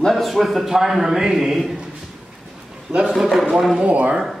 let's, with the time remaining, let's look at one more.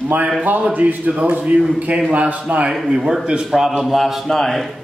My apologies to those of you who came last night. We worked this problem last night.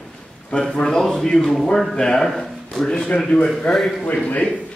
But for those of you who weren't there, we're just going to do it very quickly.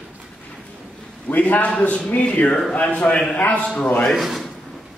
We have this meteor, I'm sorry, an asteroid,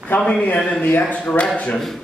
coming in in the x direction,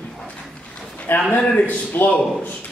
and then it explodes.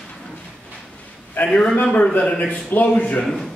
And you remember that an explosion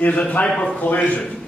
is a type of collision.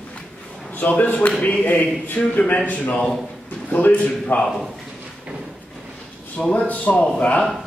So this would be a two-dimensional collision problem. So let's solve that.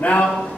Now,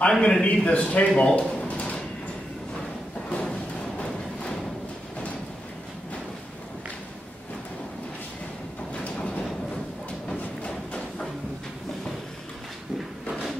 I'm going to need this table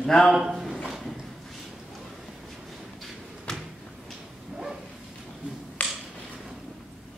Now,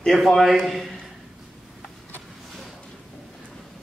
if I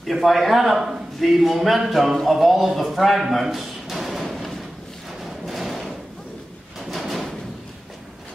if I add up the momentum of all of the fragments,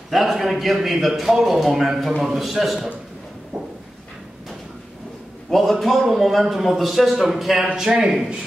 that's going to give me the total momentum of the system. Well, the total momentum of the system can't change.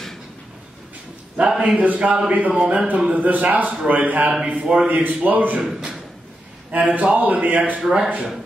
That means it's got to be the momentum that this asteroid had before the explosion. And it's all in the x direction.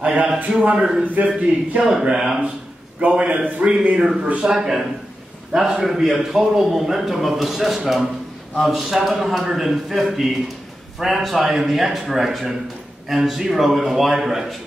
I got 250 kilograms going at 3 meters per second. That's going to be a total momentum of the system of 750 franci in the x direction and 0 in the y direction.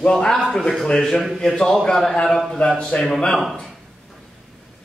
Well, after the collision, it's all got to add up to that same amount.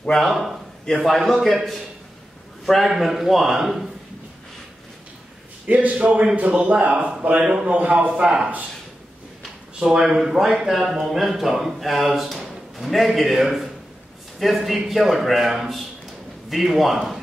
Well, if I look at fragment 1, it's going to the left, but I don't know how fast. So I would write that momentum as negative 50 kilograms V1.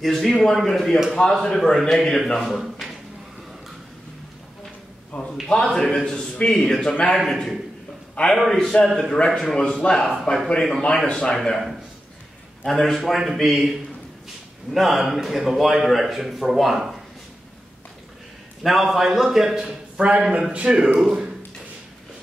Is V1 going to be a positive or a negative number? Positive. Positive, it's a speed, it's a magnitude. I already said the direction was left by putting the minus sign there. And there's going to be none in the y direction for 1. Now if I look at fragment 2,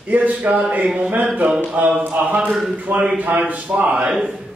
it's got a momentum of 120 times 5,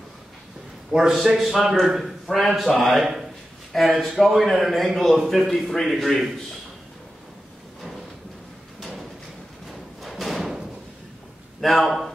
or 600 franci, and it's going at an angle of 53 degrees. Now,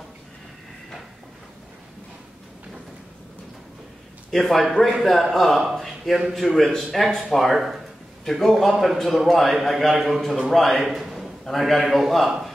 if I break that up into its x part, to go up and to the right, I got to go to the right, and I got to go up.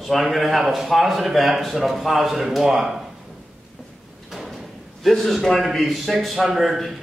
So I'm going to have a positive x and a positive y. This is going to be 600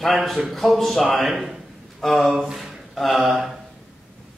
times the cosine of uh,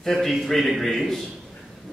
53 degrees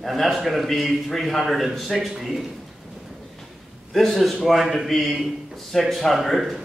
and that's going to be 360. This is going to be 600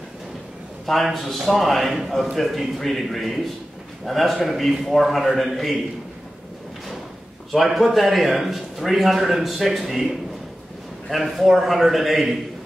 times the sine of 53 degrees, and that's going to be 480. So I put that in, 360 and 480.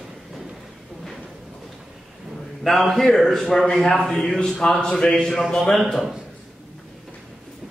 Now here's where we have to use conservation of momentum.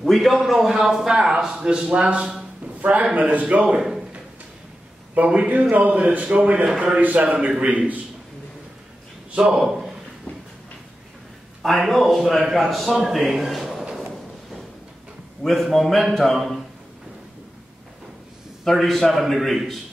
We don't know how fast this last fragment is going. But we do know that it's going at 37 degrees. So, I know that I've got something with momentum 37 degrees.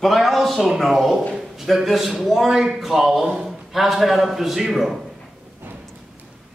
But I also know that this y column has to add up to zero.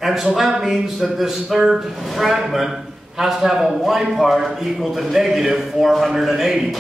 And so that means that this third fragment has to have a y part equal to negative 480.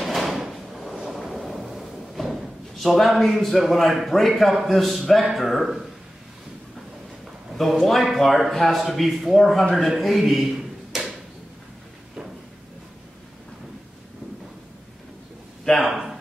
So that means that when I break up this vector, the y part has to be 480 down.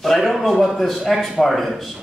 But I don't know what this x part is.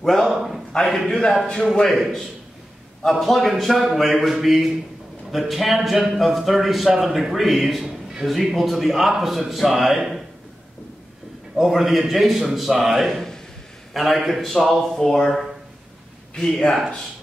Well, I can do that two ways. A plug and chug way would be the tangent of 37 degrees is equal to the opposite side over the adjacent side, and I could solve for px.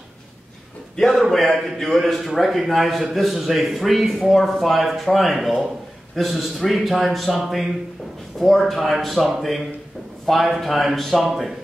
The other way I could do it is to recognize that this is a 3, 4, 5 triangle. This is 3 times something, 4 times something, 5 times something.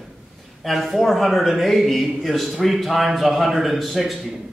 And 480 is 3 times 160.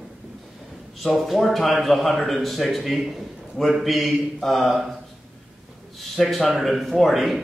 So 4 times 160 would be uh, 640.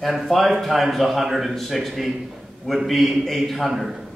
And 5 times 160 would be 800.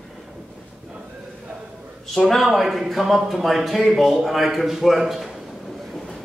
So now I can come up to my table and I can put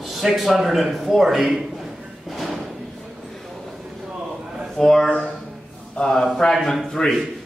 640 for uh, fragment 3.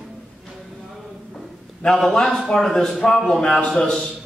Now the last part of this problem asked us,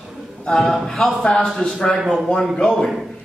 uh, how fast is fragment 1 going?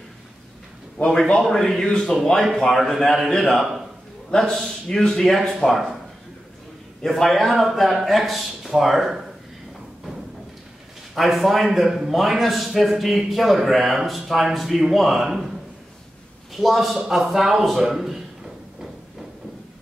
Well, we've already used the y part and added it up. Let's use the x part. If I add up that x part, I find that minus 50 kilograms times V1 plus a 1,000,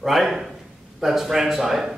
right? That's side.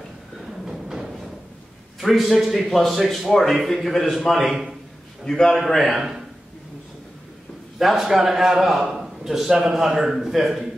360 plus 640, think of it as money, you got a grand. That's got to add up to 750.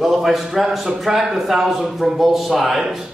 Well, if I subtract a 1,000 from both sides,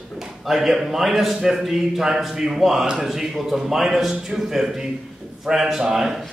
I get minus 50 times V1 is equal to minus 250 Franci,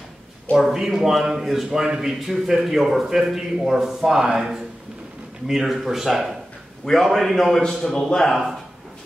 or V1 is going to be 250 over 50, or 5 meters per second. We already know it's to the left,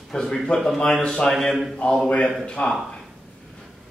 because we put the minus sign in all the way at the top.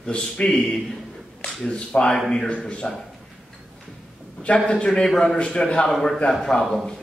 The speed is 5 meters per second. Check that your neighbor understood how to work that problem,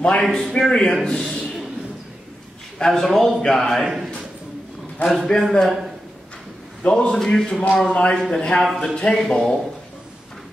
My experience as an old guy has been that those of you tomorrow night that have the table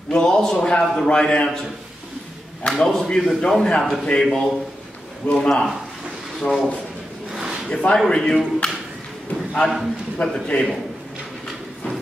will also have the right answer. And those of you that don't have the table will not. So if I were you, I'd put the table.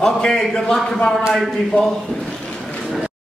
Okay, good luck tomorrow night, people.